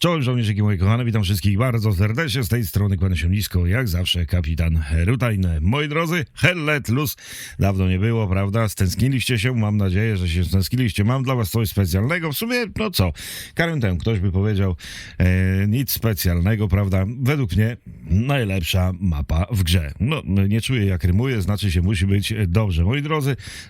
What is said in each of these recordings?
Czołem żołnierzyki moje kochane, witam wszystkich bardzo serdecznie z tej strony, kłaniam się nisko, jak zawsze kapitan Rutain. Moi drodzy, hellet luz, dawno nie było, prawda? Stęskniliście się, mam nadzieję, że się stęskniliście. Mam dla was coś specjalnego, w sumie, no co, karę ktoś by powiedział, e, nic specjalnego, prawda? Według mnie najlepsza mapa w grze. No, nie czuję jak rymuję, znaczy się musi być dobrze. Moi drodzy,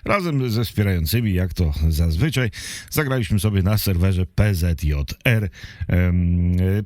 razem ze wspierającymi, jak to zazwyczaj, zagraliśmy sobie na serwerze PZJR. E,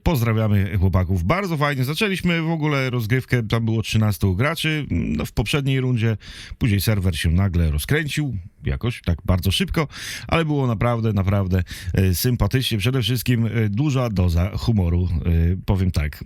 Pozdrawiamy chłopaków. Bardzo fajnie. Zaczęliśmy w ogóle rozgrywkę, tam było 13 graczy no, w poprzedniej rundzie. Później serwer się nagle rozkręcił, jakoś tak bardzo szybko, ale było naprawdę, naprawdę e, sympatycznie. Przede wszystkim e, duża doza humoru. E, Powiem tak,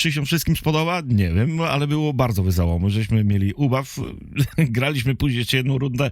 czy się wszystkim spodoba? Nie wiem, ale było bardzo wesoło. My żeśmy mieli ubaw. Graliśmy później jeszcze jedną rundę,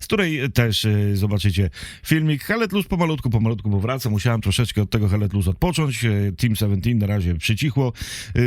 z której też e, zobaczycie filmik. Helletlus pomalutku, pomalutku powraca. Musiałem troszeczkę od tego Helletlus odpocząć. E, Team 17 na razie przycichło, e,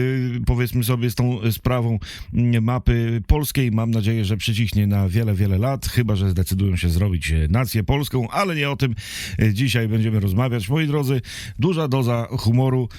powiedzmy sobie, z tą sprawą mapy polskiej. Mam nadzieję, że przycichnie na wiele, wiele lat, chyba, że zdecydują się zrobić nację polską, ale nie o tym dzisiaj będziemy rozmawiać. Moi drodzy, duża doza humoru,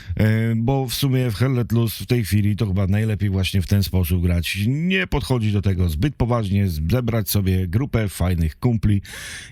bo w sumie w Helletlus w tej chwili to chyba najlepiej właśnie w ten sposób grać. Nie podchodzić do tego zbyt poważnie, zebrać sobie grupę fajnych kumpli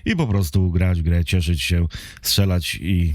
i po prostu grać grę, cieszyć się, strzelać i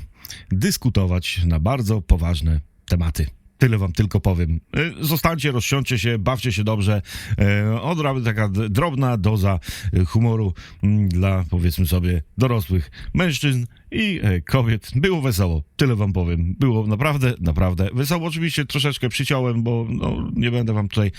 dyskutować na bardzo poważne tematy. Tyle wam tylko powiem. E, Zostańcie, rozsiądźcie się, bawcie się dobrze. E, Od razu taka drobna doza e, humoru mm, dla, powiedzmy sobie, dorosłych mężczyzn i e, kobiet. Było wesoło, tyle wam powiem. Było naprawdę, naprawdę wesoło. Oczywiście troszeczkę przyciąłem, bo no, nie będę wam tutaj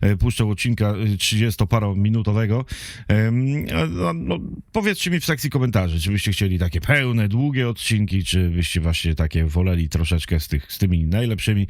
e, puszczał odcinka e, 30-parominutowego. Em, a, no, powiedzcie mi w sekcji komentarzy, czy byście chcieli takie pełne, długie odcinki, czy byście właśnie takie woleli troszeczkę z, tych, z tymi najlepszymi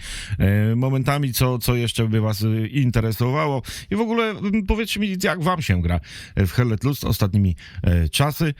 momentami, co, co jeszcze by was e, interesowało. I w ogóle powiedzcie mi, jak wam się gra w Hellet Lust ostatnimi e, czasy.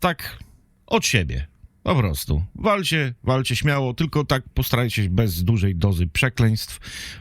Tak od siebie. Po prostu. Walcie, walcie śmiało, tylko tak postarajcie się bez dużej dozy przekleństw,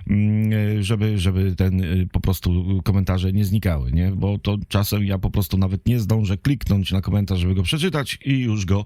e, żeby, żeby ten e, po prostu komentarze nie znikały, nie? Bo to czasem ja po prostu nawet nie zdążę kliknąć na komentarz, żeby go przeczytać i już go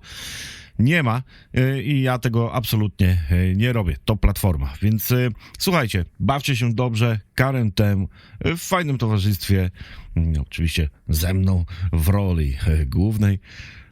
nie ma e, i ja tego absolutnie e, nie robię. To platforma. Więc e, słuchajcie, bawcie się dobrze, karę e, w fajnym towarzystwie, mm, oczywiście ze mną w roli głównej.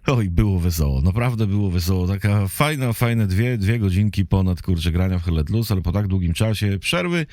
Oj, było wesoło, naprawdę było wesoło. Taka fajna, fajne dwie, dwie godzinki ponad kurczę grania w Hellet Luz, ale po tak długim czasie przerwy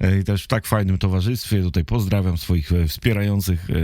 e, i też w tak fajnym towarzystwie. Tutaj pozdrawiam swoich e, wspierających. e,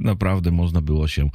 Naprawdę można było się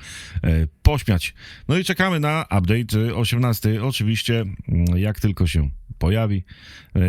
pośmiać. No i czekamy na update e, 18. Oczywiście, mm, jak tylko się pojawi,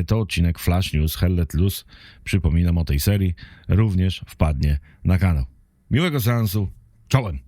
to odcinek Flash News Hellet Luz, przypominam o tej serii, również wpadnie na kanał. Miłego seansu, czołem!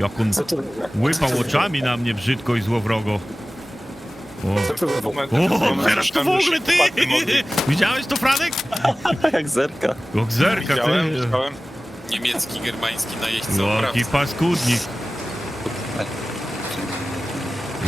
Jak on łypał oczami na mnie brzydko i złowrogo. O, o teraz to w ogóle ty! Widziałeś to, Franek? Jak zerka. Jak zerka, ty! widziałem. Niemiecki, germański najeźdźca Jaki paskudnik!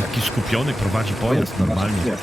Jaki skupiony prowadzi pojazd normalnie.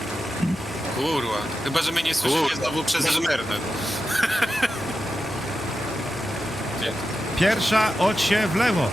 Kurwa. Chyba, że mnie nie słyszycie znowu przez internet. Pierwsza od się w lewo.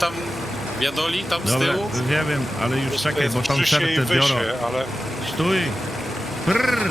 Tam wiadoli, tam z Dobra, tyłu. nie wiem, ale już czekaj, bo tam Wyższe i serce biorą. ale Stój! Prrr!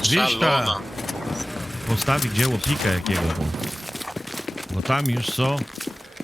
Gdzieś ta Szalona. postawić dzieło pika jakiego tam. Bo tam już są,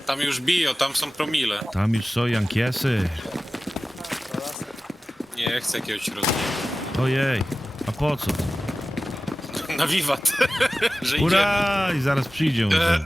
Tam już biją, tam są promile. tam już są Jankiesy. Nie chcę jakiegoś rozmiaru. Ojej, a po co? Na wiwat. że. Ura! I zaraz przyjdzie. E,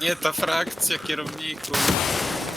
Nie ta frakcja kierowniku.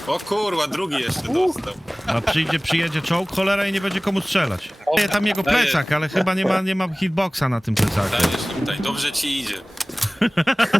O kurwa, drugi jeszcze dostał. A przyjdzie, przyjedzie czołg, cholera i nie będzie komu strzelać. Nie, tam jego Daję. plecak, ale chyba nie ma, nie ma hitboxa na tym plecaku. Dajesz tutaj, dobrze ci idzie.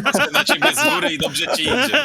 Patrzę na ciebie z góry i dobrze ci idzie.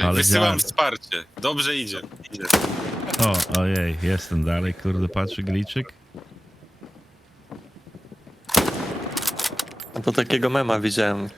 Ale Wysyłam działa. wsparcie. Dobrze idzie. idzie. O, ojej, jestem dalej, kurde, patrzy gliczyk. To takiego mema widziałem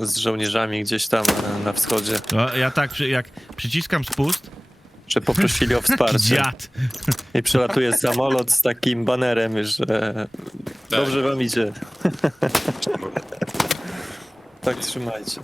z żołnierzami gdzieś tam e, na wschodzie, O, ja tak, jak przyciskam spust, że poprosili o wsparcie. dziad. I przylatuje samolot z takim banerem, że dobrze wam idzie. tak trzymajcie.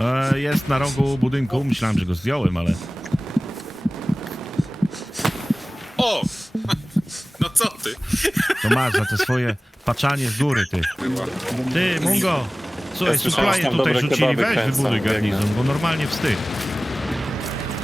E, jest na rogu budynku. Myślałem, że go zdjąłem, ale... O! Ty? To masz za te swoje paczanie z góry, ty. Ty, Mungo! Słuchaj, słyszałem, tam tutaj dobre rzucili, kebaby weź kręcą, wybuduj biegnę. garnizon, bo normalnie wstyd.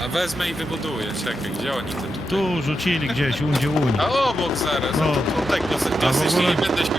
A wezmę i wybuduję. Czekaj, gdzie oni to tu? Tu rzucili gdzieś, undzie uń. A obok zaraz. No. No. To tak w dosyć ogóle- nie, będę się,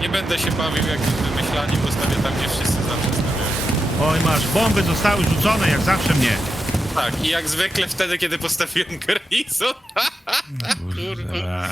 nie będę się bawił jakimś wymyślaniem, postawię tam, gdzie wszyscy zawsze stawiają. Oj, masz, bomby zostały rzucone, jak zawsze mnie. Tak, i jak zwykle wtedy, kiedy postawiłem garnizon, Kurwa.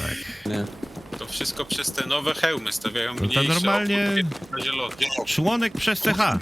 Nie. to wszystko przez te nowe hełmy stawiają No to mniejsze normalnie- opór lotu. Członek przez CH.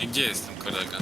I gdzie jest ten kolega?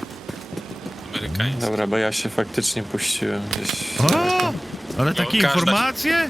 Amerykański. Dobra, bo ja się faktycznie puściłem gdzieś. O! Ale takie każda- informacje?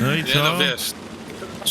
No i Nie co? no wiesz,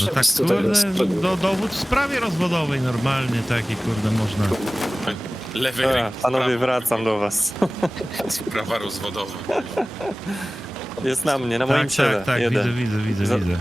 No tak kurde, do, dowód w sprawie rozwodowej normalny taki kurde można. lewej Dobra, ręki panowie, wracam do was. sprawa rozwodowa. Jest na mnie, na moim Tak, ciele. tak, tak, widzę, widzę, widzę, Za- widzę.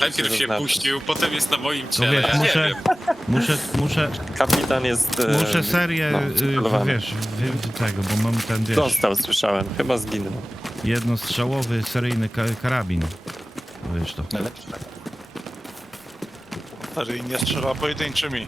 Najpierw się zaznaczyć. puścił, potem jest na moim ciele. wiesz, ja muszę, nie wiem. muszę, muszę, Kapitan jest... e, muszę serię, no, y, celowany. wiesz, wy- tego, bo mam ten, wiesz, Dostał, słyszałem. Chyba zginął. jednostrzałowy seryjny ka karabin. Wiesz to. Stary, nie strzela pojedynczymi.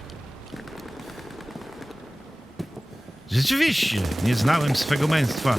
Rzeczywiście, nie znałem swego męstwa.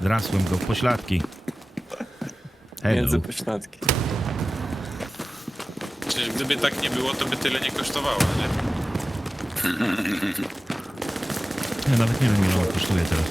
Drasłem go w pośladki. Hello. Między pośladki. Przecież gdyby tak nie było, to by tyle nie kosztowało, nie? Ja nawet nie wiem, ile on kosztuje teraz.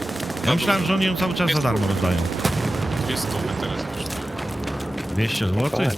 Ja myślałem, że oni ją cały czas za darmo rozdają. Dwie stówy teraz kosztuje. 200 zł? Tak.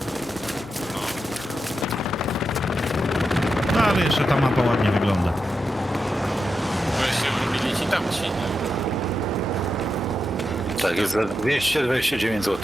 No ale jeszcze ta mapa ładnie wygląda. Właśnie robili ci tamci? Tak, jest za 229 zł.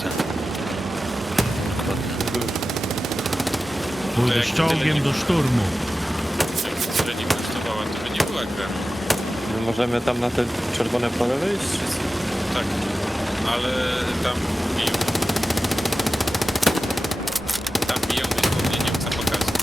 Pójdę jak czołgiem do szturmu. Jak tyle nie kosztowała, to by nie była gra. My możemy tam na te czerwone pole wyjść? Tak. Ale. Tam biją dosłownie nie chcę pokazać.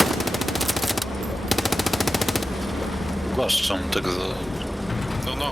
Głaszczą tego za... No, no.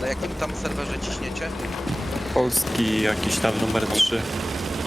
Na jakim tam serwerze ciśniecie? Polski jakiś tam numer 3.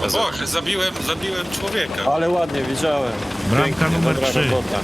O Boże, zabiłem, zabiłem człowieka. Ale ładnie, widziałem. Bramka Pięknie, numer dobra 3. robota.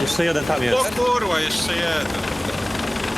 Jeszcze jeden tam O jest. kurwa, jeszcze jeden.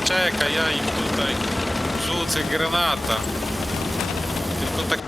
Czekaj, ja im tutaj rzucę granata. Tylko tak...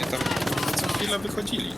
Nie tam co chwilę wychodzili.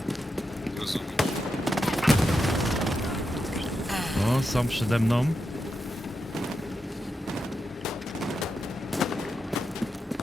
O, są przede mną.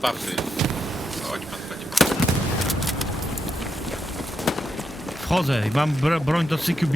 Papy. Chodź pan, panie. Wchodzę i mam bro broń do CQB.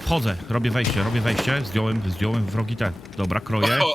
Wchodzę, robię wejście, robię wejście. Zdjąłem, zdjąłem wrogi tak. Dobra, kroję. O,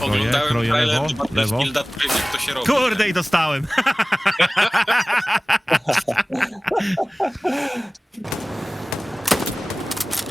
o, oglądałem kroję trailer lewo, do lewo. Battlefielda, jak to się robi. Kurde i dostałem.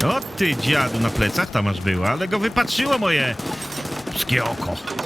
O ty dziadu na plecach tam aż było, ale go wypatrzyło moje pskie oko.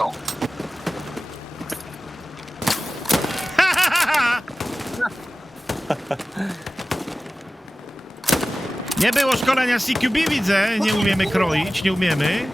Nie było szkolenia CQB, widzę. Nie umiemy kroić, nie umiemy.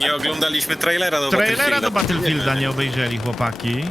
Nie oglądaliśmy trailera do Trailera do Battlefielda. Battlefielda nie obejrzeli chłopaki.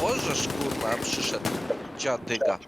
Możesz kurwa, przyszedł dziadyga.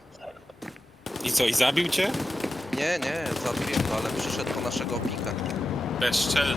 I co, i zabił cię? Nie, nie, zabiłem go, ale przyszedł po naszego pika. Bezczelny.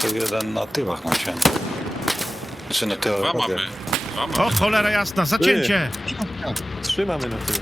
To jeden na tyłach ma się. Czy na tyłach? Dwa robię. mamy. Dwa O, mamy. cholera jasna, zacięcie! Trzymamy na tył.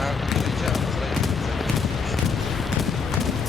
A, to idzie,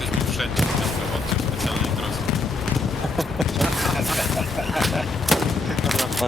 Jesteśmy wszędzie. Jesteśmy w specjalnej drodze.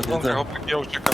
Dobra, chłopak, ja uciekam.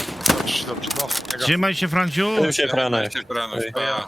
Dobrze. No, tego. Trzymaj się, Franciu! Tym się Franek. Się Franek, to ja.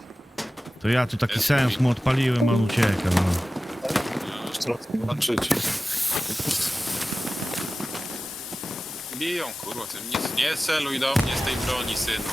To ja tu taki sens mu odpaliłem, on ucieka, no. Zobaczyć. Biją, kurwa, ty nie, nie celuj do mnie z tej broni, synu.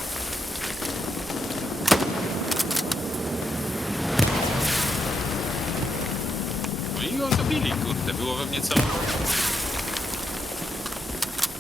No i go zabili, kurde, było we mnie celowo.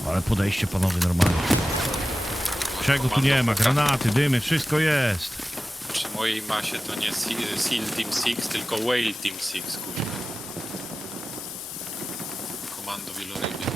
Ale podejście panowie normalnie. Czego tu nie ma? Granaty, dymy, wszystko jest. Przy mojej masie to nie Seal, Seal Team 6, tylko Whale Team 6, kurwa. Komando wielorybie.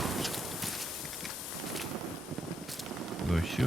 Gościu,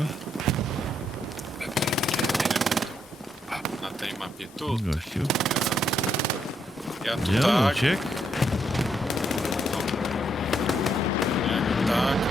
Na tej mapie tu. gościu. Ja tu Gdzie on tak, uciekł? a nie tak.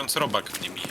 Tu ksiądz Robak mnie mija.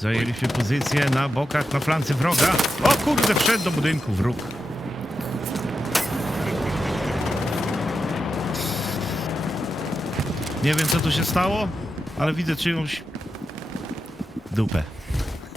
Zajęliśmy pozycję na bokach, na flance wroga. O kurde, wszedł do budynku wróg. Nie wiem co tu się stało, ale widzę czyjąś dupę.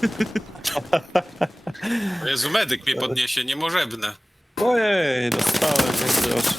O Jezu, medyk mnie podniesie, niemożebne. Ojej, dostałem między oczy.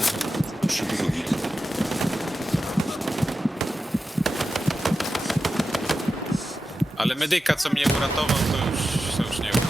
Ale medyka, co mnie uratował, to już, to już nie uda.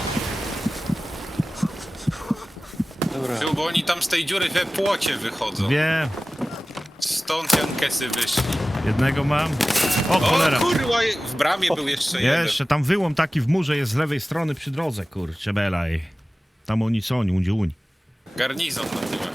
Dobra. Był, bo oni tam z tej dziury we płocie wychodzą. Wiem, Stąd Jankesy wyszli. Jednego mam. O O cholera. kurwa, w bramie był jeszcze jeden. Jeszcze tam wyłom taki w murze jest z lewej strony przy drodze, kurczę belaj. Tam oni są, oni undzie uń. Garnizon na tyłach.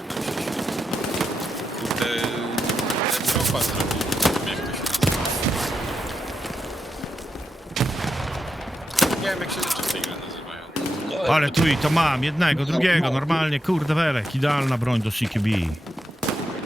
Kurde, Europa zrobił. Nie wiem, jak to się nazywa. Nie wiem, jak się rzeczy w tej grze nazywają. Ale tu i to mam, jednego, drugiego, normalnie, kurde welek, idealna broń do CQB.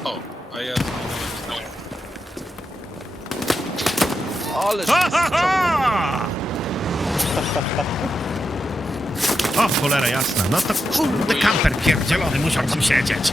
O, a ja zginąłem znowu. Ale Ha, ha, ha! O, cholera jasna, no to kurde kamper pierdzielony musiał tam siedzieć.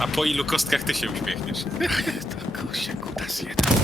A po ilu kostkach ty się uśmiechniesz? To kurczę, kutas jeden.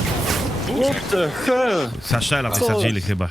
What the hell? Saszela wysadzili chyba.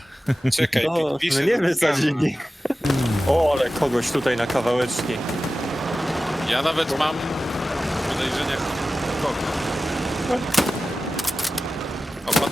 Czekaj, No, piszę my nie wysadzili. O, ale kogoś tutaj na kawałeczki. Ja nawet mam podejrzenia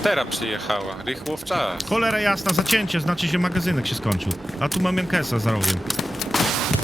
Pantera przyjechała. Rychło w czas. Cholera jasna, zacięcie, znaczy się magazynek się skończył. A tu mam Jankesa za rogiem.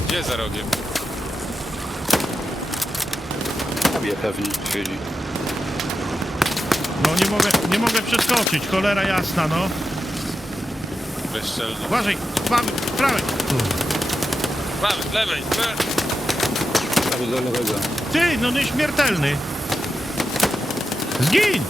Gdzie za rogiem? Tobie pewnie chwili. No nie mogę, nie mogę przeskoczyć, cholera jasna, no. Bezczelny. Uważaj, prawy, prawy. Prawy, lewej, lewej. Do lewego. Ty, no nieśmiertelny. Zgin!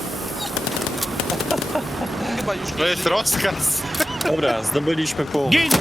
Chyba już To jest rozkaz. Dobra, zdobyliśmy punkt. Gin!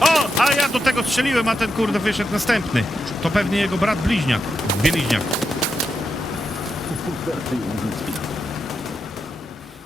O, a ja do tego strzeliłem, a ten kurde wyszedł następny. To pewnie jego brat bliźniak, bieliźniak.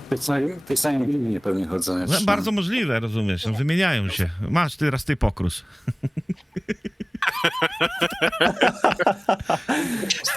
Tej samej, tej samej linii pewnie chodzą. No, jeszcze. bardzo możliwe, rozumiesz, no, wymieniają się. Masz teraz ty pokrus.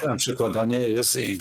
Na przykład, a nie jest i...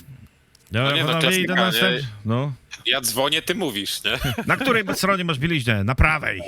Dobra, nie, no, panowie, idę na nie? No. Ja dzwonię, ty mówisz, nie? Na której stronie masz bieliźnię? Na prawej.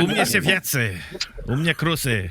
U mnie siewiacy, u mnie krusy.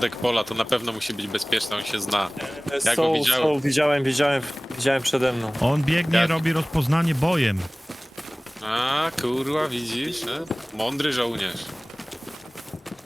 Dek pola to na pewno musi być bezpieczny, on się zna. Ja go widziałem. widziałem, widziałem, widziałem przede mną. On biegnie, Jak? robi rozpoznanie bojem. A, kurwa, widzisz, nie? Mądry żołnierz.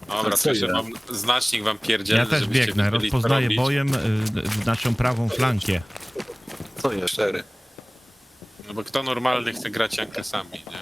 Dobra, co jeszcze ja? mam znacznik wam pierdzielny, Ja też żebyście biegnę, wiedzieli, co rozpoznaję robić. bojem y, w naszą prawą flankę. Co jest? Cztery. No bo kto normalny chce grać Jankesami, nie?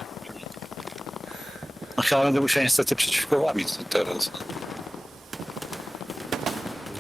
No chyba będę musiał niestety przeciwko łamić teraz.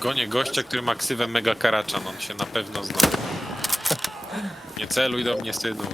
Gonię gościa, który ma ksywę Mega Karaczan, on się na pewno zna. Nie celuj do mnie, synu.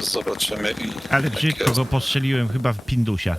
Zobaczymy i... Ale jak brzydko go postrzeliłem chyba w pindusia.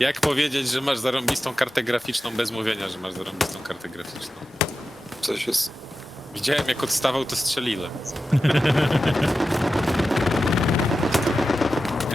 Jak powiedzieć, że masz zarąbistą kartę graficzną bez mówienia, że masz zarąbistą kartę graficzną? Coś jest... Widziałem jak odstawał, to strzeliłem.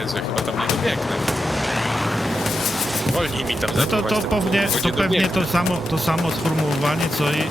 Jezu, ja chyba tam nie dobiegnę. Wolniej mi tam No to, to, pewnie, to nie pewnie to samo, to samo sformułowanie, co i,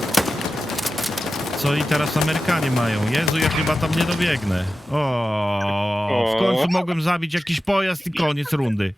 co i teraz Amerykanie mają. Jezu, ja chyba tam nie dobiegnę. O, w końcu mogłem zabić jakiś pojazd i koniec rundy.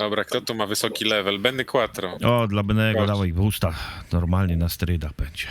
Dobra, kto tu ma wysoki level? Benny Quattro. O, dla Benego dawaj w usta. Normalnie na strydach będzie.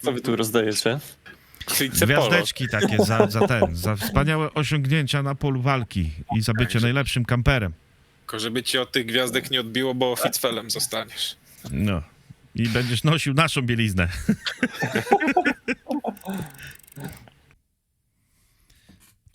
Co wy tu rozdajecie? Gwiazdeczki takie za, za ten, za wspaniałe osiągnięcia na polu walki i za bycie najlepszym kamperem. Tylko żeby ci od tych gwiazdek nie odbiło, bo Fitzfelem zostaniesz. No. I będziesz nosił naszą bieliznę.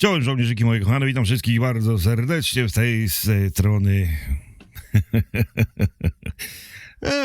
Czołem żołnierzyki moje kochane, witam wszystkich bardzo serdecznie z tej strony.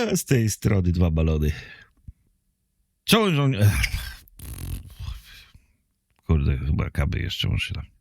Z tej strony dwa balony. Czołem żołnierzyki... Kurde, chyba kaby jeszcze muszę tam.